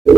सत्यशोधक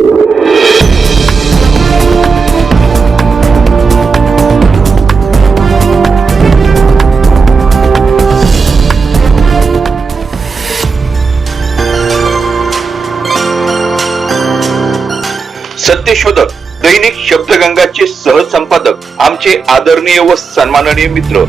दैनिक शब्दगंगाचे सहसंपादक आमचे आदरणीय व सन्माननीय मित्र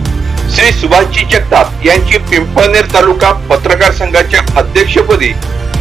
श्री सुभाषजी जगताप यांची पिंपळनेर तालुका पत्रकार संघाच्या अध्यक्षपदी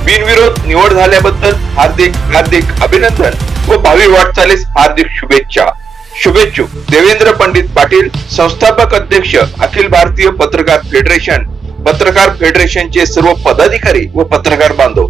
बिनविरोध निवड झाल्याबद्दल हार्दिक हार्दिक अभिनंदन व भावी वाटचालीस हार्दिक शुभेच्छा. शुभेच्छुक देवेंद्र पंडित पाटील संस्थापक अध्यक्ष अखिल भारतीय पत्रकार फेडरेशन पत्रकार फेडरेशनचे सर्व पदाधिकारी व पत्रकार बांधव.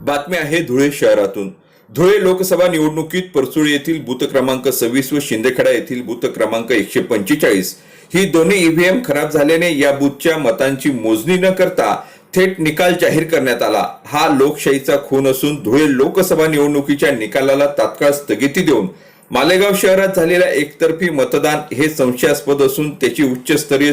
बातमी आहे धुळे शहरातून. धुळे लोकसभा निवडणुकीत परचुळ येथील बूथ क्रमांक सव्वीस व शिंदेखेडा येथील बूथ क्रमांक एकशे पंचेचाळीस. ही दोन्ही ईव्हीएम खराब झाल्याने या बूथच्या मतांची मोजणी न करता थेट निकाल जाहीर करण्यात आला. हा लोकशाहीचा खून असून धुळे लोकसभा निवडणुकीच्या निकालाला तात्काळ स्थगिती देऊन मालेगाव शहरात झालेल्या एकतर्फी मतदान हे संशयास्पद असून त्याची उच्चस्तरीय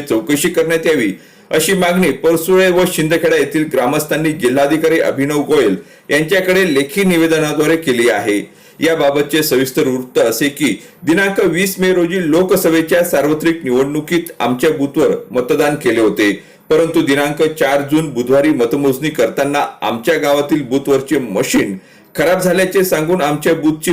चौकशी करण्यात यावी अशी मागणी परसुळे व शिंदखेडा येथील ग्रामस्थांनी जिल्हाधिकारी अभिनव गोयल यांच्याकडे लेखी निवेदनाद्वारे केली आहे. याबाबतचे सविस्तर वृत्त असे की दिनांक वीस मे रोजी लोकसभेच्या सार्वत्रिक निवडणुकीत आमच्या बूथवर मतदान केले होते. परंतु दिनांक चार जून बुधवारी मतमोजणी करताना आमच्या गावातील बूथवरचे मशीन खराब झाल्याचे सांगून आमच्या बूथची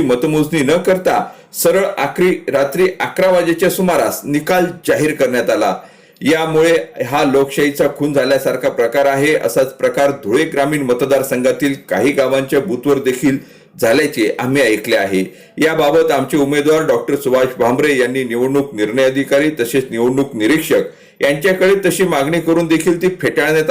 मतमोजणी न करता सरळ आखरी रात्री अकरा वाजेच्या सुमारास निकाल जाहीर करण्यात आला. यामुळे हा लोकशाहीचा खून झाल्यासारखा प्रकार आहे. असाच प्रकार धुळे ग्रामीण मतदारसंघातील काही गावांच्या बूथवर देखील झाल्याचे आम्ही ऐकले आहे. याबाबत आमचे उमेदवार डॉक्टर सुभाष भांबरे यांनी निवडणूक निर्णय अधिकारी तसेच निवडणूक निरीक्षक यांच्याकडे तशी मागणी करून देखील ती फेटाळण्यात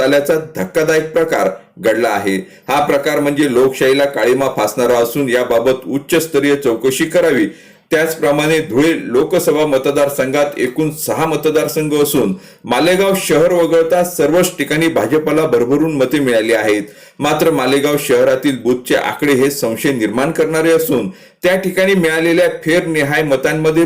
आल्याचा धक्कादायक प्रकार घडला आहे. हा प्रकार म्हणजे लोकशाहीला काळीमा फासणारा असून याबाबत उच्चस्तरीय चौकशी करावी त्याचप्रमाणे धुळे लोकसभा मतदारसंघात एकूण सहा मतदारसंघ असून मालेगाव शहर वगळता सर्वच ठिकाणी भाजपला भरभरून मते मिळाली आहेत. मात्र मालेगाव शहरातील बुथचे आकडे हे संशय निर्माण करणारे असून त्या ठिकाणी मिळालेल्या फेरनिहाय मतांमध्ये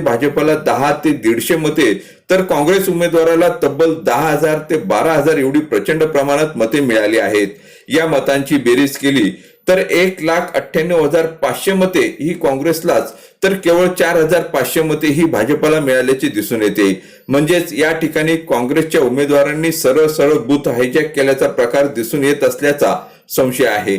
भाजपला दहा ते दीडशे मते तर काँग्रेस उमेदवाराला तब्बल दहा हजार ते बारा हजार एवढी प्रचंड प्रमाणात मते मिळाली आहेत. या मतांची बेरीज केली तर एक लाख अठ्ठ्याण्णव हजार पाचशे मते ही काँग्रेसलाच तर केवळ चार हजार पाचशे मते ही भाजपला मिळाल्याचे दिसून येते. म्हणजेच या ठिकाणी काँग्रेसच्या उमेदवारांनी सरळ सरळ बूथ हायजॅक केल्याचा प्रकार दिसून येत असल्याचा संशय आहे.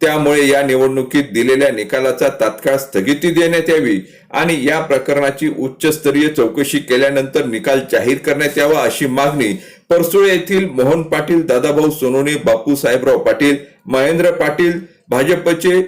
त्यामुळे या निवडणुकीत दिलेल्या निकालाचा तात्काळ स्थगिती देण्यात यावी आणि या प्रकरणाची उच्चस्तरीय चौकशी केल्यानंतर निकाल जाहीर करण्यात यावा अशी मागणी परसुळे येथील मोहन पाटील दादाभाऊ सोनोने बापू साहेबराव पाटील महेंद्र पाटील भाजपचे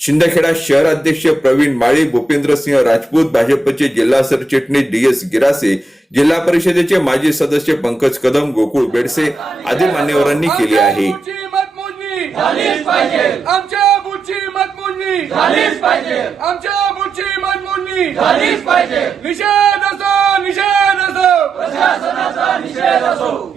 शिंदखेडा शहर अध्यक्ष प्रवीण माळी भूपेंद्र सिंह राजपूत भाजपचे जिल्हा सरचिटणीस डी एस गिरासे जिल्हा परिषदेचे माजी सदस्य पंकज कदम गोकुळ बेडसे आदी मान्यवरांनी केली आहे.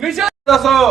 निषेध असो.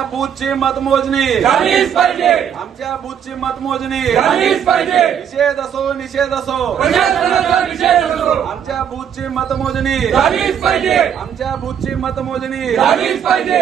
आमच्या बूथची मतमोजणी. झालीच पाहिजे. आमच्या बूथची मतमोजणी. झालीच पाहिजे. निषेध असो निषेध असो. प्रशासनाचा निषेध असो. आमच्या बूथची मतमोजणी. झालीच पाहिजे. आमच्या बूथची मतमोजणी. झालीच पाहिजे.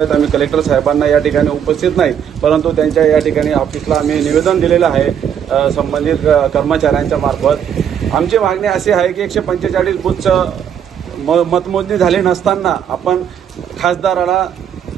आम्ही कलेक्टर साहेबांना या ठिकाणी उपस्थित नाही परंतु त्यांच्या या ठिकाणी ऑफिसला आम्ही निवेदन दिलेलं आहे संबंधित कर्मचाऱ्यांच्या मार्फत. आमची मागणी अशी आहे की एकशे पंचेचाळीस बूथचं म मतमोजणी झाली नसताना आपण खासदाराला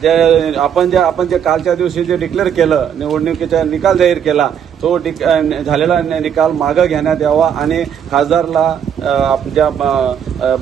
जे आपण जे आपण जे कालच्या दिवशी जे डिक्लेअर केलं निवडणुकीचा निकाल जाहीर केला तो डिक झालेला निकाल मागं घेण्यात यावा आणि खासदारला आपल्या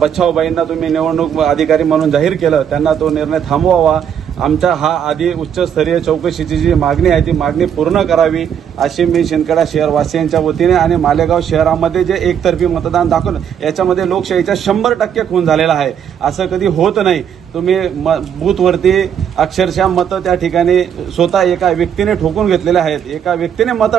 बच्छावबाईंना तुम्ही निवडणूक अधिकारी म्हणून जाहीर केलं त्यांना तो निर्णय थांबवावा. आमच्या हा आधी उच्चस्तरीय चौकशीची जी मागणी आहे ती मागणी पूर्ण करावी अशी मी शिंदखेडा शहरवासियांच्या वतीने आणि मालेगाव शहरामध्ये जे एकतर्फी मतदान दाखवलं याच्यामध्ये लोकशाहीच्या शंभर टक्के खून झालेला आहे. असं कधी होत नाही. तुम्ही म बूथवरती अक्षरशः मतं त्या ठिकाणी स्वतः एका व्यक्तीने ठोकून घेतलेले आहेत एका व्यक्तीने मतं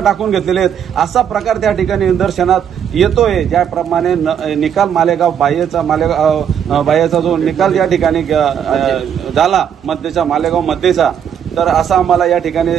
टाकून घेतलेले आहेत. असा प्रकार त्या ठिकाणी निदर्शनात येतोय. ज्याप्रमाणे न- निकाल मालेगाव बाह्यचा मालेगाव भाईचा जो निकाल या ठिकाणी झाला मध्येचा मालेगाव मध्येचा तर असा आम्हाला या ठिकाणी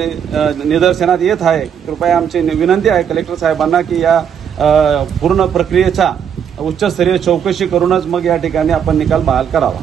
निदर्शनात येत आहे. कृपया आमची विनंती आहे कलेक्टर साहेबांना की या पूर्ण प्रक्रियेचा उच्चस्तरीय चौकशी करूनच मग या ठिकाणी आपण निकाल बहाल करावा.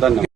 धन्यवाद.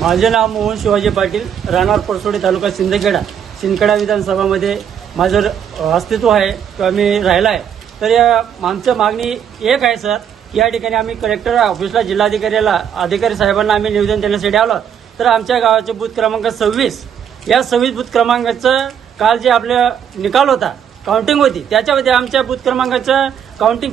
माझे नाव मोहन शिवाजी पाटील राहणार परसोडी तालुका सिंदखेडा सिंदखेडा विधानसभामध्ये माझं अस्तित्व आहे किंवा मी राहिला आहे तर या आमचं मागणी एक आहे सर या ठिकाणी आम्ही कलेक्टर ऑफिसला जिल्हाधिकाऱ्याला अधिकारी साहेबांना आम्ही निवेदन देण्यासाठी आलो तर आमच्या गावाचे बूथ क्रमांक सव्वीस. या सव्वीस बूथ क्रमांकाचं काल जे आपलं निकाल होता काउंटिंग होती त्याच्यामध्ये आमच्या बूथ क्रमांकाचं काउंटिंग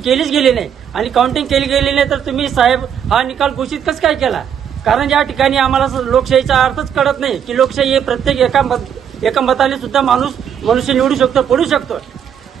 केलीच गेली नाही. आणि काउंटिंग केली गेली नाही तर तुम्ही साहेब हा निकाल घोषित कसं काय केला? कारण या ठिकाणी आम्हाला लोकशाहीचा अर्थच कळत नाही की लोकशाही हे प्रत्येक एका मत एका मताने सुद्धा माणूस मनुष्य निवडू शकतो पडू शकतो.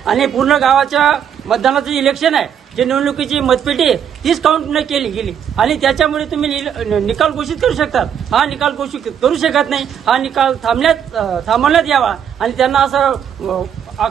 आणि पूर्ण गावाच्या मतदानाचं इलेक्शन आहे जे निवडणुकीची मतपेटी आहे तीच काउंट न केली गेली. आणि त्याच्यामुळे तुम्ही निकाल घोषित करू शकतात हा निकाल घोषित करू शकत नाही. हा निकाल थांबण्यात थांबवण्यात यावा. आणि त्यांना असं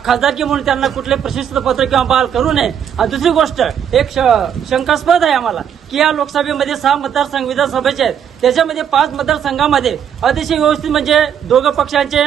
खासदारकी म्हणून त्यांना कुठले प्रशस्त पत्र किंवा बहाल करू नये. आणि दुसरी गोष्ट एक श- शंकास्पद आहे आम्हाला की या लोकसभेमध्ये सहा मतदारसंघ विधानसभेचे आहेत. त्याच्यामध्ये पाच मतदारसंघामध्ये अतिशय व्यवस्थित म्हणजे दोघं पक्षांचे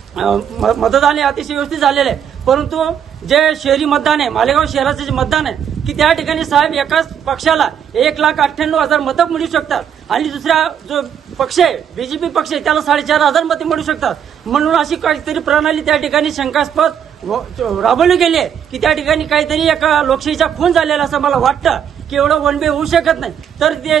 म- मतदान हे अतिशय व्यवस्थित झालेले आहे. परंतु जे शहरी मतदान आहे मालेगाव शहराचे जे मतदान आहे की त्या ठिकाणी साहेब एकाच पक्षाला एक लाख अठ्ठ्याण्णव हजार मतं मिळू शकतात. आणि दुसरा जो पक्ष आहे बीजेपी पक्ष आहे त्याला साडेचार हजार मते मिळू शकतात. म्हणून अशी काहीतरी प्रणाली त्या ठिकाणी शंकास्पद व- राबवली गेली आहे की त्या ठिकाणी काहीतरी एका लोकशाहीचा खून झालेला असं मला वाटतं की एवढं वन बे होऊ शकत नाही. तर ते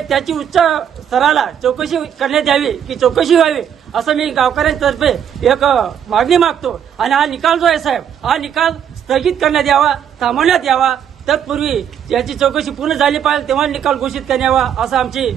त्याची उच्च स्तराला चौकशी करण्यात यावी की चौकशी व्हावी असं मी गावकऱ्यांतर्फे एक मागणी मागतो. आणि हा निकाल जो आहे साहेब हा निकाल स्थगित करण्यात यावा थांबवण्यात यावा तत्पूर्वी याची चौकशी पूर्ण झाली पाहिजे तेव्हा निकाल घोषित करण्यावा असं आमची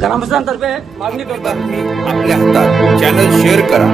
ग्रामस्थांतर्फे मागणी करतो आपल्या हातात. चॅनल शेअर करा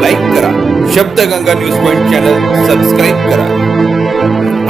लाईक करा. Shabdaganga news point channel subscribe करा.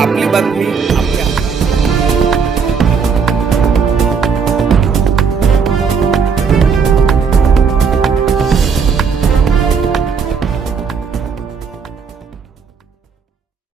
आपली बातमी